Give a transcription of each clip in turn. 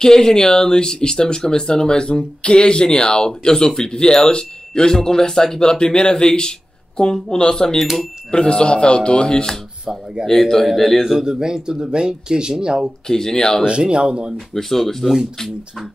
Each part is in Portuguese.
Que genianos! Estamos começando mais um Que Genial. Eu sou o Felipe Vielas e hoje vou conversar aqui pela primeira vez com o nosso amigo, professor Ah, Rafael Torres. Fala, galera. E aí, Torres, beleza? Tudo bem, tudo bem? Que genial. Que genial, né? Genial o nome. Gostou, gostou? Muito, muito, muito.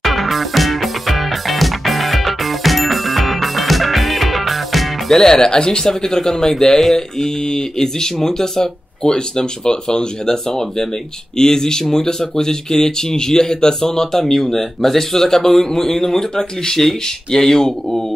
Galera, a gente estava aqui trocando uma ideia e existe muito essa. Estamos fal- falando de redação, obviamente. E existe muito essa coisa de querer atingir a redação nota mil, né? Mas as pessoas acabam indo muito pra clichês. E aí o,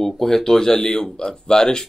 o corretor já leu ah, várias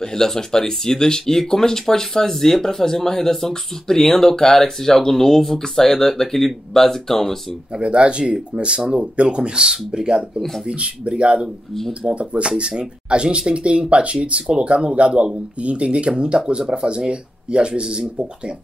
redações parecidas. E como a gente pode fazer pra fazer uma redação que surpreenda o cara, que seja algo novo, que saia da- daquele basicão, assim? Na verdade, começando pelo começo, obrigado pelo convite, obrigado, muito bom estar com vocês sempre. A gente tem que ter empatia de se colocar no lugar do aluno e entender que é muita coisa para fazer e às vezes em pouco tempo.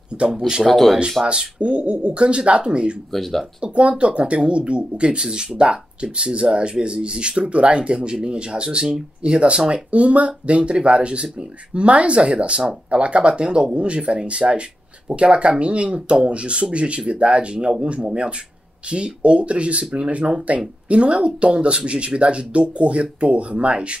Então, buscar o mais fácil. O, o- o candidato mesmo. Candidato. Quanto a conteúdo, o que ele precisa estudar, o que ele precisa, às vezes, estruturar em termos de linha de raciocínio, e redação é uma dentre várias disciplinas. Mas a redação, ela acaba tendo alguns diferenciais, porque ela caminha em tons de subjetividade em alguns momentos que outras disciplinas não têm. E não é o tom da subjetividade do corretor, mas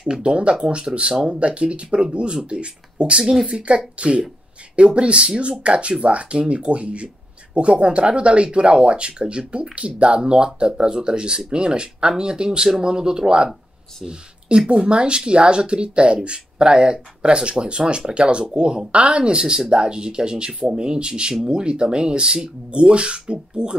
o dom da construção daquele que produz o texto. O que significa que eu preciso cativar quem me corrige, porque ao contrário da leitura ótica de tudo que dá nota para as outras disciplinas, a minha tem um ser humano do outro lado. Sim. E por mais que haja critérios para essas correções, para que elas ocorram, há necessidade de que a gente fomente e estimule também esse gosto por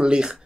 ler.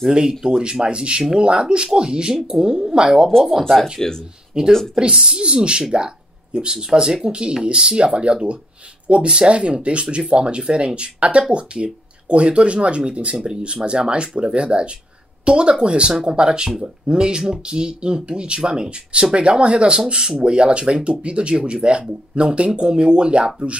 Leitores mais estimulados corrigem com maior boa Com vontade. certeza. Então eu certeza. preciso instigar. Eu preciso fazer com que esse avaliador observe um texto de forma diferente. Até porque corretores não admitem sempre isso, mas é a mais pura verdade. Toda correção é comparativa, mesmo que intuitivamente. Se eu pegar uma redação sua e ela estiver entupida de erro de verbo, não tem como eu olhar para os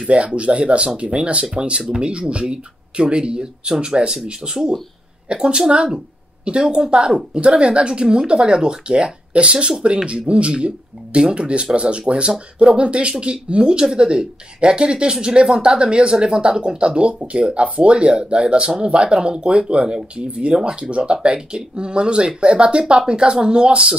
verbos da redação que vem na sequência do mesmo jeito que eu leria se eu não tivesse visto a sua. É condicionado. Então eu comparo. Então, na verdade, o que muito avaliador quer é ser surpreendido um dia, dentro desse processo de correção, por algum texto que mude a vida dele. É aquele texto de levantar da mesa, levantar do computador, porque a folha da redação não vai para a mão do corretor, né? O que vira é um arquivo JPEG que ele manuseia. É bater papo em casa falar, nossa,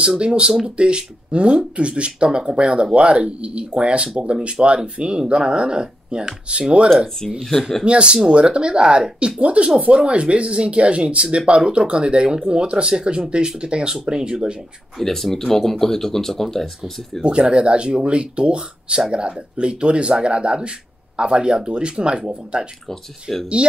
você não tem noção do texto. Muitos dos que estão me acompanhando agora e, e conhecem um pouco da minha história, enfim, Dona Ana, minha senhora, Sim. minha senhora também é da área. E quantas não foram as vezes em que a gente se deparou trocando ideia um com o outro acerca de um texto que tenha surpreendido a gente? E deve ser muito bom como corretor quando isso acontece, com certeza. Porque, na verdade, o leitor se agrada. Leitores agradados, avaliadores com mais boa vontade. Com certeza. E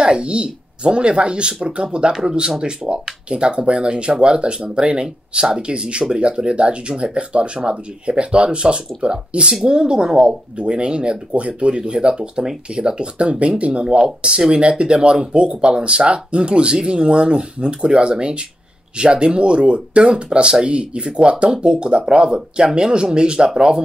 aí, vamos levar isso para o campo da produção textual. Quem está acompanhando a gente agora, está estudando para Enem, sabe que existe obrigatoriedade de um repertório chamado de repertório sociocultural. E segundo o manual do Enem, né, do corretor e do redator também, que redator também tem manual, seu INEP demora um pouco para lançar, inclusive em um ano, muito curiosamente, já demorou tanto para sair e ficou a tão pouco da prova que a menos de um mês da prova o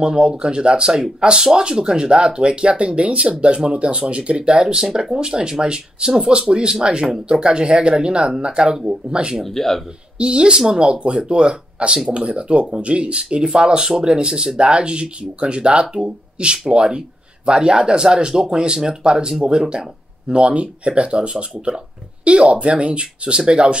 manual do candidato saiu. A sorte do candidato é que a tendência das manutenções de critérios sempre é constante, mas se não fosse por isso, imagina, trocar de regra ali na, na cara do gol. Imagina. Inviável. E esse manual do corretor, assim como do redator, como diz, ele fala sobre a necessidade de que o candidato explore variadas áreas do conhecimento para desenvolver o tema. Nome, repertório sociocultural. E, obviamente, se você pegar os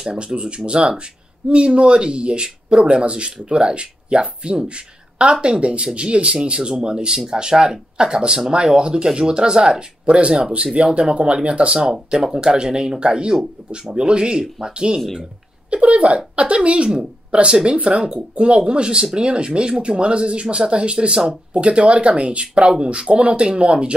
temas dos últimos anos, minorias, problemas estruturais e afins, a tendência de as ciências humanas se encaixarem acaba sendo maior do que a de outras áreas. Por exemplo, se vier um tema como alimentação, tema com cara de Enem e não caiu, eu puxo uma biologia, uma química, Sim. e por aí vai. Até mesmo, para ser bem franco, com algumas disciplinas, mesmo que humanas, existe uma certa restrição. Porque, teoricamente, para alguns, como não tem nome de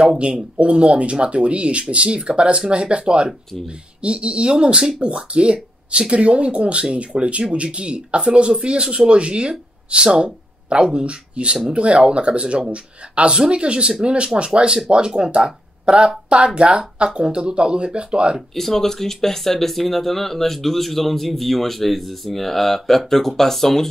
alguém ou nome de uma teoria específica, parece que não é repertório. E, e- e eu não sei por que se criou um inconsciente coletivo de que a filosofia e a sociologia são, para alguns, e isso é muito real na cabeça de alguns, as únicas disciplinas com as quais se pode contar para pagar a conta do tal do repertório. Isso é uma coisa que a gente percebe, assim, até na- nas dúvidas que os alunos enviam, às vezes, assim, a, a preocupação muito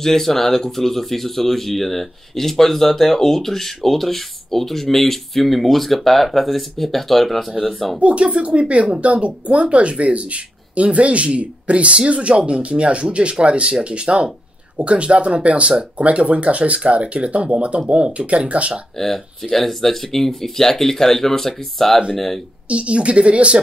direcionada com filosofia e sociologia, né? E a gente pode usar até outros, outros, outros meios, filme, música, para trazer esse repertório para nossa redação. Porque eu fico me perguntando quanto às vezes, em vez de preciso de alguém que me ajude a esclarecer a questão, o candidato não pensa como é que eu vou encaixar esse cara, que ele é tão bom, mas tão bom que eu quero encaixar. É, a necessidade fica em enfiar aquele cara ali pra mostrar que ele sabe, né? E, e o que deveria ser a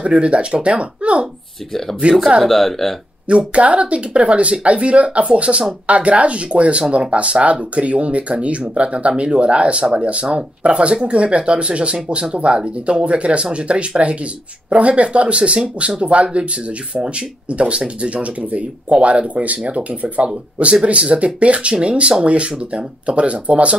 prioridade, que é o tema? Não. Fica, acaba Vira o cara. secundário. É. E o cara tem que prevalecer. Aí vira a forçação. A grade de correção do ano passado criou um mecanismo para tentar melhorar essa avaliação, para fazer com que o repertório seja 100% válido. Então houve a criação de três pré-requisitos. Para um repertório ser 100% válido, ele precisa de fonte, então você tem que dizer de onde aquilo veio, qual área do conhecimento ou quem foi que falou. Você precisa ter pertinência a um eixo do tema. Então, por exemplo, formação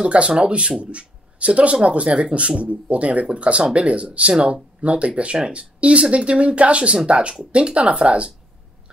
educacional dos surdos. Você trouxe alguma coisa que tem a ver com surdo ou tem a ver com educação? Beleza. Se não, não tem pertinência. E você tem que ter um encaixe sintático. Tem que estar na frase.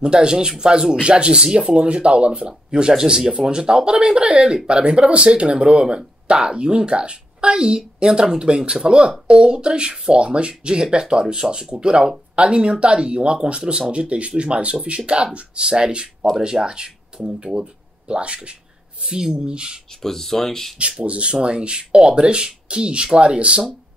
Muita gente faz o já dizia fulano de tal lá no final. E o já dizia fulano de tal, parabéns para ele. Parabéns para você que lembrou, mano. Tá, e o encaixe? Aí entra muito bem o que você falou. Outras formas de repertório sociocultural alimentariam a construção de textos mais sofisticados. Séries, obras de arte, como um todo, plásticas, filmes, Exposições. exposições, obras que esclareçam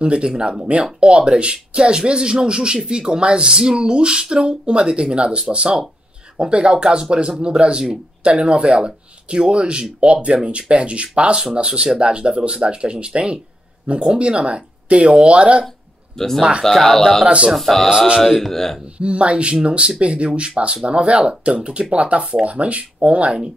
um determinado momento, obras que às vezes não justificam, mas ilustram uma determinada situação. Vamos pegar o caso, por exemplo, no Brasil, telenovela, que hoje, obviamente, perde espaço na sociedade da velocidade que a gente tem, não combina mais. Ter hora Pra marcada para sentar e assistir. é. Mas não se perdeu o espaço da novela, tanto que plataformas online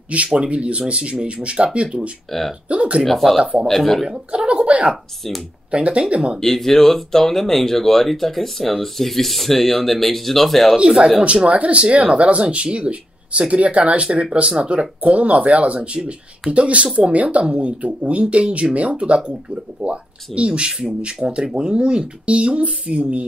disponibilizam esses mesmos capítulos. É, Eu não crio Eu uma ia falar, plataforma é com ver- novela pro cara não acompanhar. sim. Então ainda tem demanda. E virou tá on demand agora e tá crescendo. O serviço aí on demand de novela, E vai exemplo. continuar a crescer, É. novelas antigas. Você cria canais de TV por assinatura com novelas antigas. Então isso fomenta muito o entendimento da cultura popular. Sim. E os filmes contribuem muito. E um filme em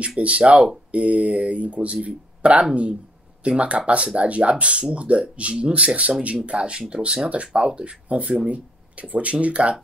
especial, é, inclusive, pra mim, tem uma capacidade absurda de inserção e de encaixe em trocentas pautas. É um filme que eu vou te indicar.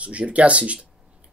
Sugiro que assista.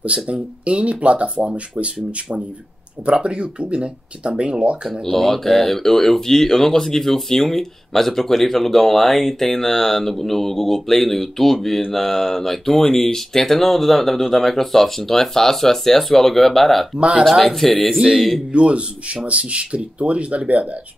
Você tem N plataformas com esse filme disponível. O próprio YouTube, né? Que também loca, né? Loca, Também, é. eu, eu vi, eu não consegui ver o filme, mas eu procurei pra alugar online, tem na, no, no Google Play, no YouTube, na, no iTunes, tem até no da, da, da Microsoft, então é fácil o acesso e o aluguel é barato. Quem tiver interesse aí. Maravilhoso. Chama-se Escritores da Liberdade.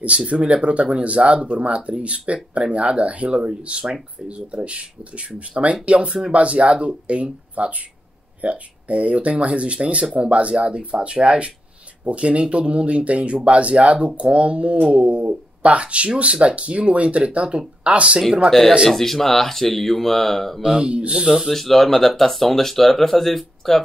Esse filme ele é protagonizado por uma atriz premiada, Hilary Swank, que fez outras, outros filmes também. E é um filme baseado em fatos reais. É, eu tenho uma resistência com o baseado em fatos reais, porque nem todo mundo entende o baseado como partiu-se daquilo, entretanto, há sempre uma É, criação. existe uma arte ali, uma, uma mudança da história, uma adaptação da história pra fazer ficar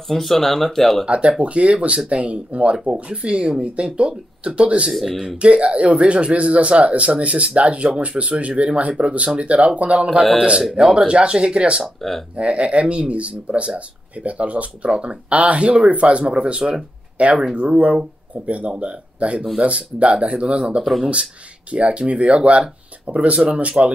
funcionar na tela. Até porque você tem uma hora e pouco de filme, tem todo, todo esse. Sim. Porque eu vejo às vezes essa, essa necessidade de algumas pessoas de verem uma reprodução literal quando ela não vai É, acontecer. É obra de arte e recriação. É. É, é, é mimes no processo. Repertório sociocultural também. A Hillary faz uma professora, Erin Gruwell, com perdão da, da redundância, da, da redundância não, da pronúncia, que é a que me veio agora, uma professora numa escola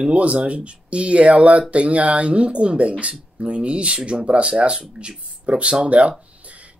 em Los Angeles, e ela tem a incumbência, no início de um processo de profissão dela,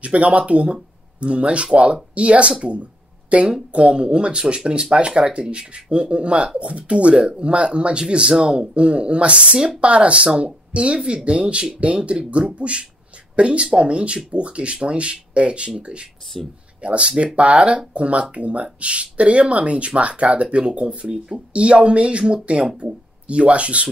de pegar uma turma numa escola, e essa turma tem como uma de suas principais características um- uma ruptura, uma, uma divisão, um- uma separação evidente entre grupos, principalmente por questões étnicas. Sim. Ela se depara com uma turma extremamente marcada pelo conflito e ao mesmo tempo, e eu acho isso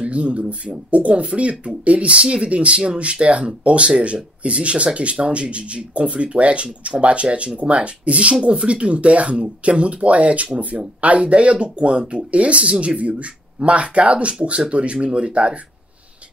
lindo no filme, o conflito ele se evidencia no externo, ou seja, existe essa questão de, de- de conflito étnico, de combate étnico, mas existe um conflito interno que é muito poético no filme. A ideia do quanto esses indivíduos, marcados por setores minoritários,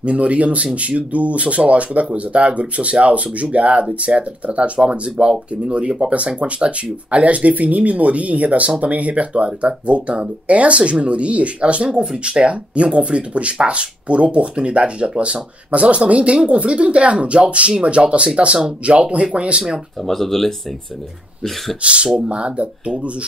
minoria no sentido sociológico da coisa, tá? Grupo social, subjugado, etc. Tratado de forma desigual, porque minoria pode pensar em quantitativo. Aliás, definir minoria em redação também é repertório, tá? Voltando. Essas minorias, elas têm um conflito externo e um conflito por espaço, por oportunidade de atuação, mas elas também têm um conflito interno de autoestima, de autoaceitação, de autorreconhecimento Famosa adolescência, né? somada a todos os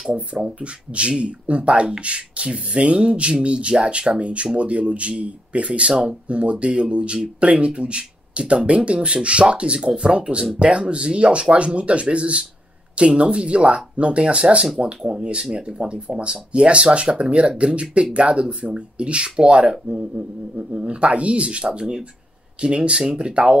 confrontos de um país que vende midiaticamente o modelo de perfeição, um modelo de plenitude, que também tem os seus choques e confrontos internos e aos quais muitas vezes quem não vive lá não tem acesso enquanto conhecimento, enquanto informação. E essa eu acho que é a primeira grande pegada do filme. Ele explora um, um- um- um país, Estados Unidos, que nem sempre está ao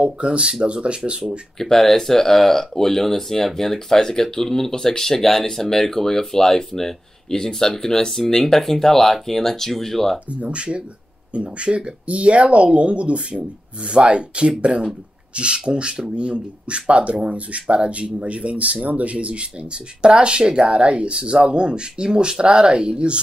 alcance das outras pessoas. Porque parece, ah, olhando assim, a venda que faz é que todo mundo consegue chegar nesse American Way of Life, né? E a gente sabe que não é assim nem pra quem tá lá, quem é nativo de lá. E não chega. E não chega. E ela, ao longo do filme, vai quebrando desconstruindo os padrões, os paradigmas, vencendo as resistências, para chegar a esses alunos e mostrar a eles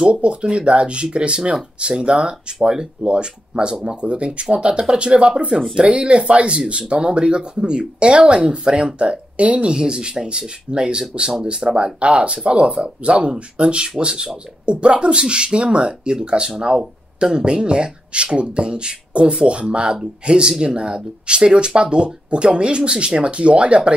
oportunidades de crescimento. Sem dar spoiler, lógico, mas alguma coisa eu tenho que te contar até para te levar para o filme. Sim. Trailer faz isso, então não briga comigo. Ela enfrenta N resistências na execução desse trabalho. Ah, você falou, Rafael, os alunos. Antes fosse só os alunos. O próprio sistema educacional também é excludente, conformado, resignado, estereotipador, porque é o mesmo sistema que olha para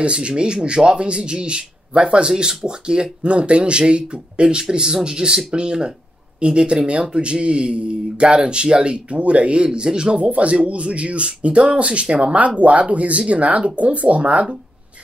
esses mesmos jovens e diz: vai fazer isso porque não tem jeito, eles precisam de disciplina, em detrimento de garantir a leitura eles, eles não vão fazer uso disso. Então é um sistema magoado, resignado, conformado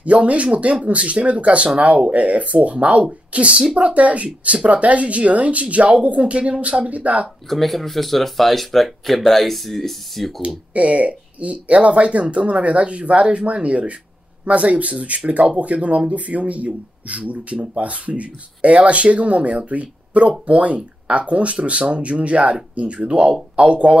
e ao mesmo tempo um sistema educacional é, formal que se protege, se protege diante de algo com que ele não sabe lidar. E como é que a professora faz para quebrar esse, esse ciclo? É, e ela vai tentando, na verdade, de várias maneiras. Mas aí eu preciso te explicar o porquê do nome do filme e eu juro que não passo disso. Ela chega um momento e propõe a construção de um diário individual, ao qual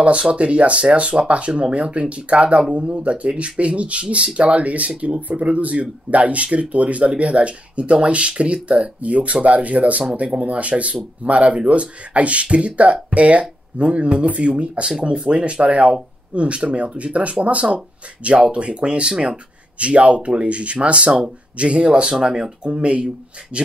ela só teria acesso a partir do momento em que cada aluno daqueles permitisse que ela lesse aquilo que foi produzido. Daí, escritores da liberdade. Então, a escrita, e eu que sou da área de redação não tem como não achar isso maravilhoso, a escrita é, no, no, no filme, assim como foi na história real, um instrumento de transformação, de autorreconhecimento de autolegitimação, de relacionamento com o meio, de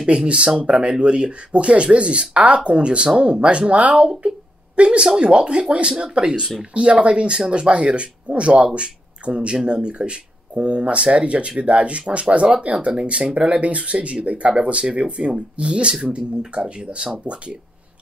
permissão para melhoria. Porque às vezes há condição, mas não há auto permissão e o auto reconhecimento para isso. Sim. E ela vai vencendo as barreiras com jogos, com dinâmicas, com uma série de atividades com as quais ela tenta. Nem sempre ela é bem sucedida e cabe a você ver o filme. E esse filme tem muito cara de redação, por quê?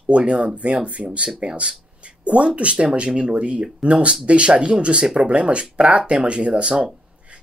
Olhando, vendo o filme, você pensa. Quantos temas de minoria não deixariam de ser problemas para temas de redação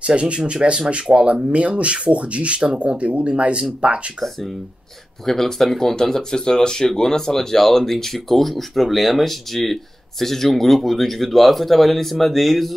se a gente não tivesse uma escola menos fordista no conteúdo e mais empática. Sim. Porque pelo que você está me contando, a professora ela chegou na sala de aula, identificou os problemas de seja de um grupo ou do individual e foi trabalhando em cima deles,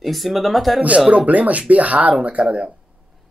em cima da matéria os dela. Os né? problemas berraram na cara dela.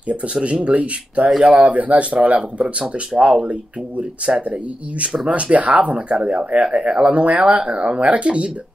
E a professora de inglês. Tá? E ela, na verdade, trabalhava com produção textual, leitura, etc. E, e os problemas berravam na cara dela. É, é, ela, não era, ela não era querida.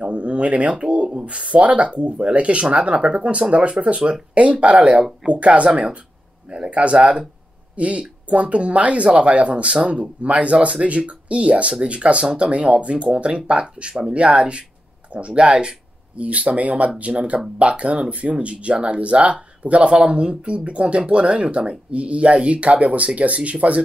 É um, um, elemento fora da curva. Ela é questionada na própria condição dela de professora. Em paralelo, o casamento. Ela é casada e quanto mais ela vai avançando, mais ela se dedica. E essa dedicação também, óbvio, encontra impactos familiares, conjugais. E isso também é uma dinâmica bacana no filme de, de analisar, porque ela fala muito do contemporâneo também. E, e, aí cabe a você que assiste fazer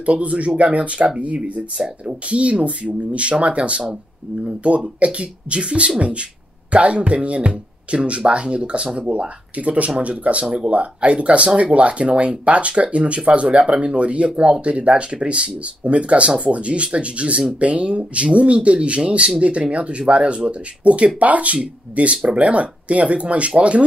todos os julgamentos cabíveis, etc. O que no filme me chama a atenção num todo é que dificilmente cai um tema em Enem que nos barre em educação regular. O que, que eu estou chamando de educação regular? A educação regular que não é empática e não te faz olhar para a minoria com a alteridade que precisa. Uma educação fordista de desempenho de uma inteligência em detrimento de várias outras. Porque parte desse problema tem a ver com uma escola que não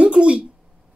inclui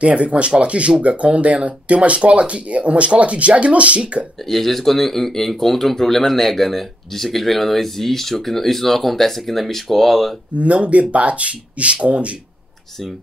tem a ver com uma escola que julga, condena. Tem uma escola que uma escola que diagnostica. E às vezes quando encontra um problema nega, né? Diz que aquele problema não existe ou que isso não acontece aqui na minha escola. Não debate, esconde. Sim.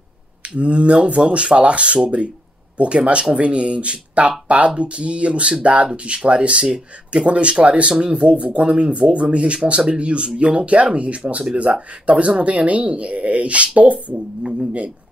Não vamos falar sobre porque é mais conveniente tapar do que elucidar, do que esclarecer. Porque quando eu esclareço, eu me envolvo. Quando eu me envolvo, eu me responsabilizo. E eu não quero me responsabilizar. Talvez eu não tenha nem é, estofo,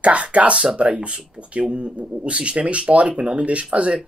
carcaça para isso, porque o, o, o sistema é histórico e não me deixa fazer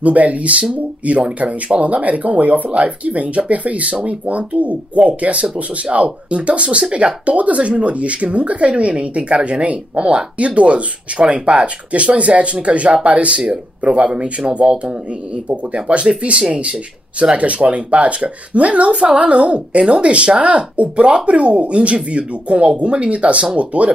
no belíssimo, ironicamente falando, American Way of Life, que vende a perfeição enquanto qualquer setor social. Então, se você pegar todas as minorias que nunca caíram em Enem e tem cara de Enem, vamos lá. Idoso, escola empática, questões étnicas já apareceram, provavelmente não voltam em, em pouco tempo. As deficiências, Será que a escola é empática? Não é não falar não, é não deixar o próprio indivíduo com alguma limitação motora,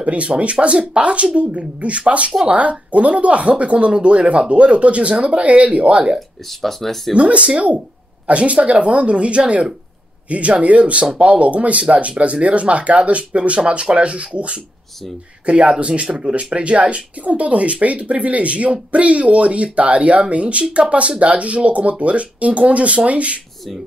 principalmente, fazer parte do, do, do espaço escolar. Quando eu não dou a rampa e quando eu não dou o elevador, eu estou dizendo para ele, olha... Esse espaço não é seu. Não é seu. A gente está gravando no Rio de Janeiro. Rio de Janeiro, São Paulo, algumas cidades brasileiras marcadas pelos chamados colégios curso. Sim. Criados em estruturas prediais que, com todo respeito, privilegiam prioritariamente capacidades locomotoras em condições Sim.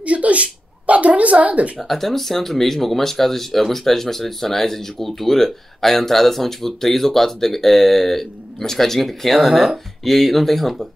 ditas padronizadas. Até no centro mesmo, algumas casas, alguns prédios mais tradicionais de cultura, a entrada são tipo três ou quatro, de, é, uma escadinha pequena, uhum. né? E aí não tem rampa.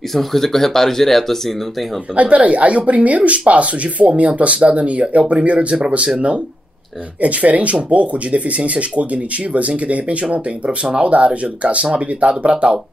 Isso é uma coisa que eu reparo direto, assim, não tem rampa. Não aí, é? peraí, aí o primeiro espaço de fomento à cidadania é o primeiro a dizer para você não? É. é. diferente um pouco de deficiências cognitivas em que de repente eu não tenho um profissional da área de educação habilitado para tal.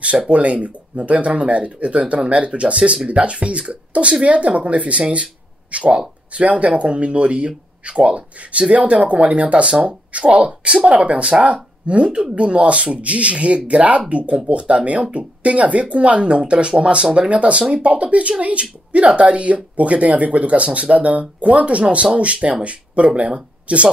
Isso é polêmico. Não estou entrando no mérito. Eu estou entrando no mérito de acessibilidade física. Então, se vier tema com deficiência, escola. Se vier um tema como minoria, escola. Se vier um tema como alimentação, escola. Que se parar para pensar, muito do nosso desregrado comportamento tem a ver com a não transformação da alimentação em pauta pertinente. Pô. Pirataria, porque tem a ver com educação cidadã. Quantos não são os temas? Problema. Que só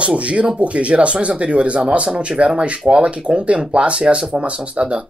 surgiram porque gerações anteriores à nossa não tiveram uma escola que contemplasse essa formação cidadã.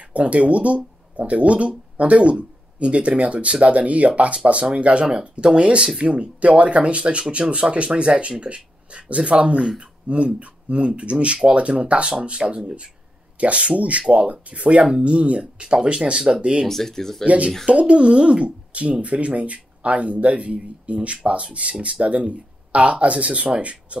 Conteúdo, conteúdo, conteúdo. Em detrimento de cidadania, participação e engajamento. Então, esse filme, teoricamente, está discutindo só questões étnicas. Mas ele fala muito, muito, muito de uma escola que não está só nos Estados Unidos. Que é a sua escola, que foi a minha, que talvez tenha sido a dele. Com certeza foi E a a de todo mundo que, infelizmente, ainda vive em espaços sem cidadania. Há as exceções. Só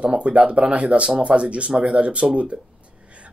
toma cuidado para na redação não fazer disso uma verdade absoluta.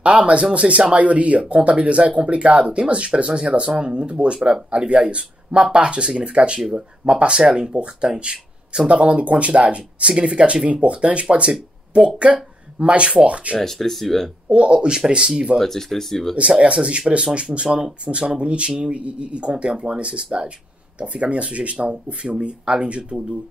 Ah, mas eu não sei se é a maioria. Contabilizar é complicado. Tem umas expressões em redação muito boas para aliviar isso. Uma parte é significativa, uma parcela é importante. Você não está falando quantidade. Significativa e importante pode ser pouca, mas forte. É, expressivo, é. Ou, ou expressiva. Pode ser expressiva. Essa- essas expressões funcionam, funcionam bonitinho e, e- e contemplam a necessidade. Então fica a minha sugestão, o filme, além de tudo,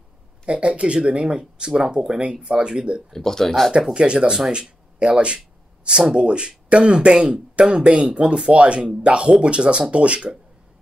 é, é QG do Enem, mas segurar um pouco o Enem, falar de vida. É importante. Até porque as redações, elas são boas. Também, também, quando fogem da robotização tosca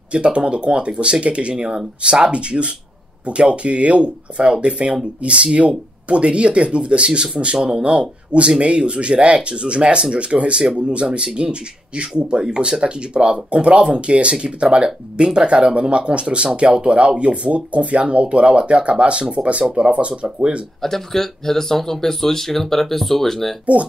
que está tomando conta, e você que é quegeniano sabe disso, porque é o que eu, Rafael, defendo, e se eu poderia ter dúvida se isso funciona ou não, os e-mails, os directs, os messengers que eu recebo nos anos seguintes, desculpa, e você tá aqui de prova, comprovam que essa equipe trabalha bem pra caramba numa construção que é autoral, e eu vou confiar no autoral até acabar, se não for pra ser autoral, faço outra coisa. Até porque redação são pessoas escrevendo para pessoas, né? Por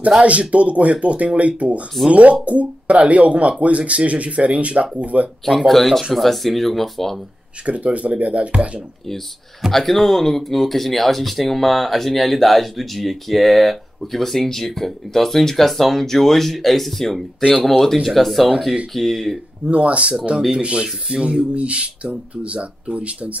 trás de todo corretor tem um leitor Sim. louco pra ler alguma coisa que seja diferente da curva Que tá encante, que fascine de alguma forma. Escritores da Liberdade perde não. Isso. Aqui no, no, no Que é Genial a gente tem uma, a genialidade do dia, que é o que você indica. Então a sua indicação de hoje é esse filme. Tem alguma outra indicação que, que. Nossa, Combine tantos com esse filme. filmes, tantos atores, tantos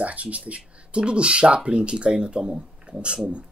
artistas. Tudo do Chaplin que caiu na tua mão. Consuma.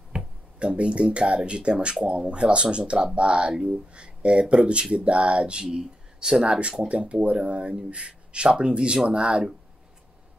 Também tem cara de temas como relações no trabalho, é, produtividade, cenários contemporâneos. Chaplin visionário.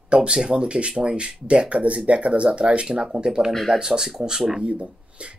Está observando questões décadas e décadas atrás que na contemporaneidade só se consolidam.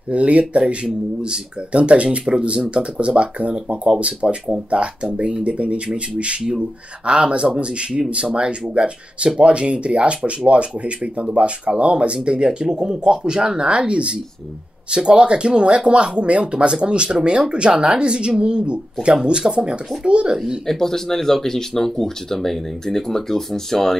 Letras de música, tanta gente produzindo tanta coisa bacana com a qual você pode contar também, independentemente do estilo. Ah, mas alguns estilos são mais vulgares. Você pode, entre aspas, lógico, respeitando o baixo calão, mas entender aquilo como um corpo de análise. Sim. Você coloca aquilo não é como argumento, mas é como instrumento de análise de mundo. Porque a música fomenta a cultura. E É importante analisar o que a gente não curte também, né? Entender como aquilo funciona,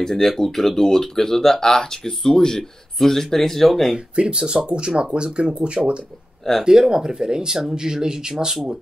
entender a cultura do outro. Porque toda arte que surge, surge da experiência de alguém. Felipe, você só curte uma coisa porque não curte a outra. Pô. É. Ter uma preferência não deslegitima a sua.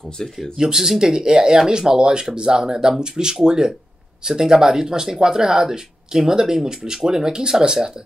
Com certeza. E eu preciso entender, é, é a mesma lógica bizarra, né? Da múltipla escolha. Você tem gabarito, mas tem quatro erradas. Quem manda bem em múltipla escolha não é quem sabe a certa.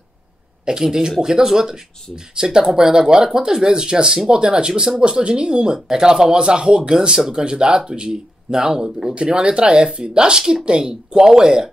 É quem entende o porquê das outras. Sim. Você que está acompanhando agora, quantas vezes tinha cinco alternativas e você não gostou de nenhuma? É aquela famosa arrogância do candidato de não, eu, eu queria uma letra F. Das que tem, qual é?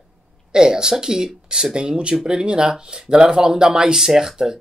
É essa aqui, que você tem motivo para eliminar. A galera fala muito da mais certa.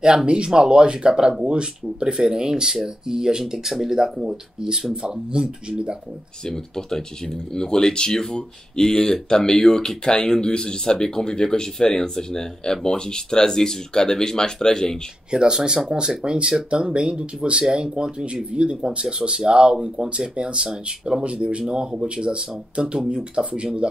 É a mesma lógica para gosto, preferência, e a gente tem que saber lidar com o outro. E esse filme fala muito de lidar com o outro. Isso é muito importante. A gente vive no coletivo e tá meio que caindo isso de saber conviver com as diferenças, né? É bom a gente trazer isso cada vez mais pra gente. Redações são consequência também do que você é enquanto indivíduo, enquanto ser social, enquanto ser pensante. Pelo amor de Deus, não a robotização. Tanto mil que está fugindo da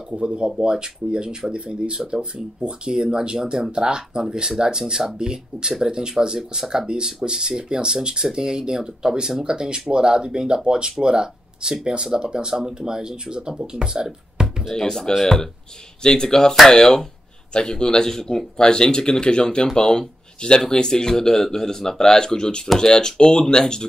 curva do robótico e a gente vai defender isso até o fim. Porque não adianta entrar na universidade sem saber o que você pretende fazer com essa cabeça, com esse ser pensante que você tem aí dentro. Talvez você nunca tenha explorado e bem ainda pode explorar. Se pensa, dá para pensar muito mais. A gente usa tão pouquinho o cérebro. É isso, usando. galera. Gente, esse aqui é o Rafael. Tá aqui com a gente, com, com a gente aqui no QG há um tempão. Vocês devem conhecer ele do, do, do Redação na Prática, ou de outros projetos, ou do Nerd do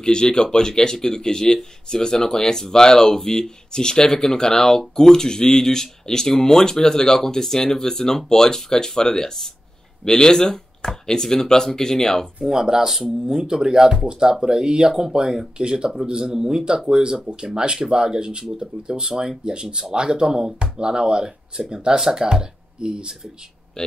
QG, que é o podcast aqui do QG. Se você não conhece, vai lá ouvir. Se inscreve aqui no canal, curte os vídeos. A gente tem um monte de projeto legal acontecendo e você não pode ficar de fora dessa. Beleza? A gente se vê no próximo Que Genial. Um abraço, muito obrigado por estar por aí e acompanha. O QG tá produzindo muita coisa, porque mais que vaga a gente luta pelo teu sonho e a gente só larga a tua mão lá na hora. Você pintar essa cara e ser feliz. É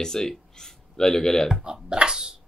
isso aí. Valeu, galera. Um abraço.